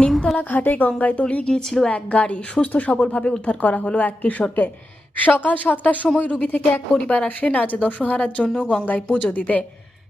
নিমতলা ঘাটে গঙ্গায় তলিয়ে গিয়েছিল এক গাড়ি। সুস্থ সবলভাবে উদ্ধার করা হলো এক কিশোরকে। সকাল সাতটার সময় রুবি থেকে এক পরিবার আসেন আজ দশহারার জন্য গঙ্গায় পুজো দিতে।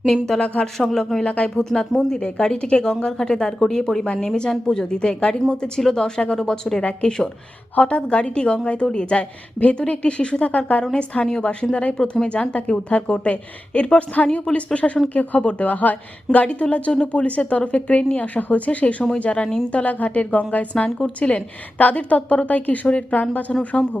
নিমতলা ঘাট সংলগ্ন এলাকায় ভূতনাথ মন্দিরে গাড়িটিকে গঙ্গার ঘাটে দাঁড় করিয়ে পরিবার নেমে যান পুজো দিতে। গাড়ির মধ্যে ছিল দশ এগারো বছরের এক কিশোর। হঠাৎ গাড়িটি গঙ্গায় তলিয়ে যায়। ভেতরে একটি শিশু থাকার কারণে স্থানীয় বাসিন্দারাই প্রথমে যান তাকে উদ্ধার করতে। এরপর স্থানীয় পুলিশ প্রশাসনকে খবর দেওয়া হয়। গাড়ি তোলার জন্য পুলিশের তরফে ক্রেন নিয়ে আসা হয়েছে। সেই সময় যারা নিমতলা ঘাটের গঙ্গায় স্নান করছিলেন, তাদের তৎপরতায় কিশোরের প্রাণ বাঁচানো সম্ভব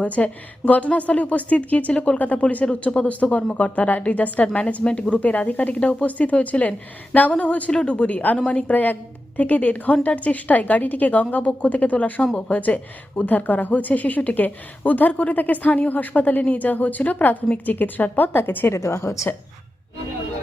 হয়েছে। ঘটনাস্থলে উপস্থিত গিয়েছিল কলকাতা পুলিশের উচ্চপদস্থ কর্মকর্তারা। ডিজাস্টার ম্যানেজমেন্ট গ্রুপের আধিকারিকরা উপস্থিত হয়েছিলেন। নামানো হয়েছিল ডুবুরি। আনুমানিক প্রায় এক থেকে দেড় ঘণ্টার চেষ্টায় গাড়িটিকে গঙ্গা পক্ষ থেকে তোলা সম্ভব হয়েছে। উদ্ধার করা হয়েছে শিশুটিকে। উদ্ধার করে তাকে স্থানীয় হাসপাতালে নিয়ে যাওয়া হয়েছিল। প্রাথমিক চিকিৎসার পর তাকে ছেড়ে দেওয়া হয়েছে।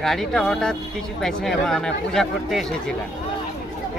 গাড়িটা হঠাৎ কিছু পেছে মানে পূজা করতে এসেছিলেন।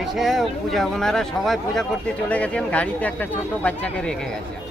এসে পূজা, ওনারা সবাই পূজা করতে চলে গেছেন। গাড়িতে একটা ছোট বাচ্চাকে রেখে গেছে।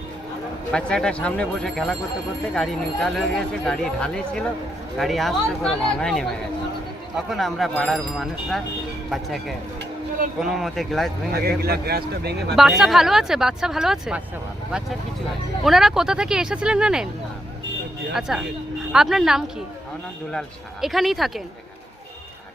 বাচ্চাটা সামনে বসে খেলা করতে করতে গাড়ি নিউট্রাল হয়ে গেছে গাড়ি ঢালে ছিল গাড়ি আসতে করে গঙ্গায় নেমে গেছে। তখন আমরা পাড়ার মানুষরা বাচ্চাকে কোনো মতে গ্লাস ভেঙে গ্লাসটা ভেঙে বাচ্চা ভালো আছে বাচ্চা ভালো আছে? বাচ্চা ভালো কিছু আছে। ওনারা কোথা থেকে এসেছিলেন জানেন? আচ্ছা আপনার নাম কি? আমার নাম দুলাল সাহা এখানেই থাকেন?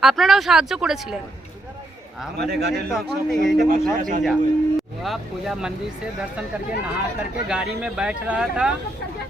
আপনারাও সাহায্য করেছিলেন? আমাদের গাড়ির লোক সব वह पूजा मंदिर से दर्शन करके नहा करके गाड़ी में बैठ रहा था।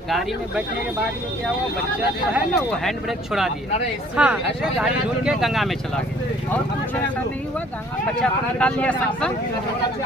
गाड़ी में बैठने के बाद ये क्या हुआ बच्चा जो है ना वो हैंड ब्रेक छोड़ा दिया हाँ ऐसे गाड़ी ढूंढ के गंगा में चला गया। और कुछ ऐसा नहीं हुआ बच्चा को निकाल लिया शासन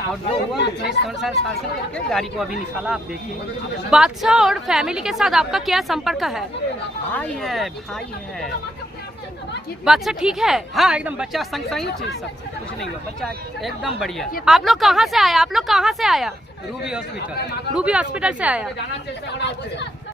और जो हुआ शासन करके गाड़ी को अभी निकाला आप देखिए। बादशाह और फैमिली के साथ आपका क्या संपर्क है? भाई है भाई है। बच्चा ठीक है? हाँ एकदम बच्चा संग सही चीज़ सब कुछ नहीं हुआ। बच्चा एकदम बढ़िया। आप लोग कहाँ से आया आप लोग कहाँ से आया रूबी हॉस्पिटल रूबी हॉस्पिटल से आया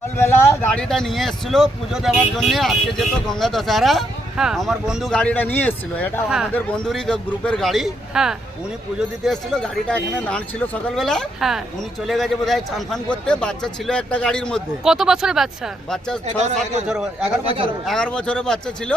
সকালবেলা গাড়িটা নিয়ে এসেছিল পুজো দেওয়ার জন্য আজকে যেত গঙ্গা দশহারা হ্যাঁ আমার বন্ধু গাড়িটা নিয়ে এসেছিল এটা হ্যাঁ। আমাদের বন্ধুরই গ্রুপের গাড়ি হ্যাঁ উনি পুজো দিতে এসেছিল গাড়িটা এখানে দাঁড় ছিল সকালবেলা হ্যাঁ উনি চলে গেছে বোধহয় চান ফান করতে বাচ্চা ছিল একটা গাড়ির মধ্যে কত বছরের বাচ্চা বাচ্চা ছ সাত বছর হয়- এগারো বছর এগারো বছরের বাচ্চা ছিল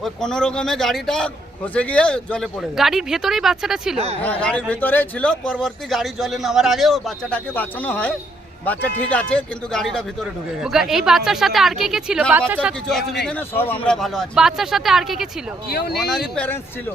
ওই কোনো রকমে গাড়িটা খসে গিয়ে জলে পড়ে গাড়ির ভেতরেই বাচ্চাটা ছিল? হ্যাঁ গাড়ির ভিতরে ছিল। পরবর্তী গাড়ি জলে নামার আগে ওই বাচ্চাটাকে বাঁচানো হয়। বাচ্চা ঠিক আছে কিন্তু গাড়িটা ভিতরে ঢুকে গেছে। এই বাচ্চার সাথে আর কে কে ছিল? বাচ্চার সাথে কিছু অসুবিধা নেই সব আমরা ভালো আছি। বাচ্চার সাথে আর কে কে ছিল? কেউ ওনারই প্যারেন্টস ছিল।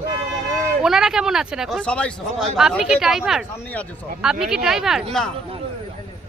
ওনারা কেমন আছেন এখন? সবাই সবাই আপনি কি driver? সামনে আছে সব। আপনি কি ড্রাইভার না।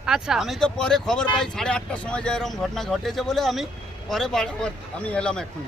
আচ্ছা। আমি তো পরে খবর পাই সাড়ে আটটার সময় যে এরকম ঘটনা ঘটেছে বলে আমি পরে পর- আমি এলাম এখন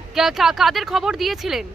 কাদের খবর দিয়েছিলেন?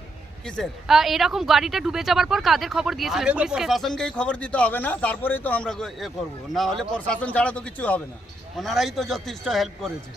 কিসের? এরকম গাড়িটা ডুবে যাওয়ার পর কাদের খবর দিয়েছিলেন? পুলিশকে প্রশাসনকেই খবর দিতে হবে না তারপরেই তো আমরা এ করব। না হলে প্রশাসন ছাড়া তো কিছু হবে না। ওনারাই তো যথেষ্ট হেল্প করেছে।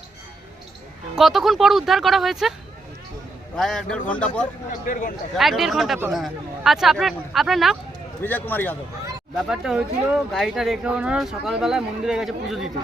কতক্ষণ পর উদ্ধার করা হয়েছে? প্রায় এক দেড় ঘণ্টা পর। এক দেড় ঘণ্টা পর। হ্যাঁ। আচ্ছা আপনার আপনার নাম? বিজয় কুমার যাদব। ব্যাপারটা হয়েছিল গাড়িটা রেখে ওনারা সকালবেলায় মন্দিরে গেছে পুজো দিতে।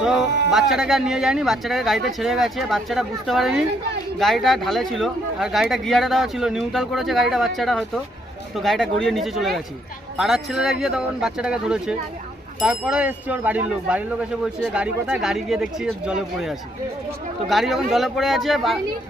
তো বাচ্চাটাকে আর নিয়ে যায়নি বাচ্চাটাকে গাড়িতে ছেড়ে গেছে বাচ্চাটা বুঝতে পারেনি। গাড়িটা ঢালে ছিল, আর গাড়িটা গিয়ারে দেওয়া ছিল নিউট্রাল করেছে গাড়িটা বাচ্চাটা হয়তো। তো গাড়িটা গড়িয়ে নিচে চলে গেছে। পাড়ার ছেলেরা গিয়ে তখন বাচ্চাটাকে ধরেছে। তারপরে এসছে ওর বাড়ির লোক। বাড়ির লোক এসে বলছে, গাড়ি কোথায়? গাড়ি গিয়ে দেখছি জলে পড়ে আছে। তো গাড়ি যখন জলে পড়ে আছে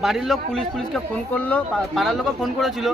বাড়ির লোক পুলিশ, পুলিশকে ফোন করল। পাড়ার লোকও ফোন করেছিল।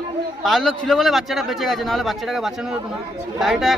পাড়ার লোক ছিল বলে বাচ্চাটা বেঁচে গেছে, নাহলে বাচ্চাটাকে বাঁচানো যেত না। গাড়িটা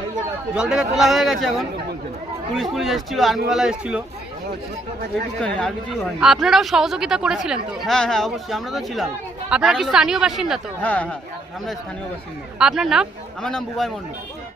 জল থেকে তোলা হয়ে গেছে এখন। পুলিশ পুলিশ এসেছিল আর্মিওয়ালা এসেছিল। আপনারাও সহযোগিতা করেছিলেন তো? হ্যাঁ হ্যাঁ অবশ্যই আমরা তো ছিলাম। আপনারা কি স্থানীয় বাসিন্দা তো? হ্যাঁ হ্যাঁ আমরা স্থানীয় বাসিন্দা। আপনার নাম? আমার নাম বুবাই মন্ডল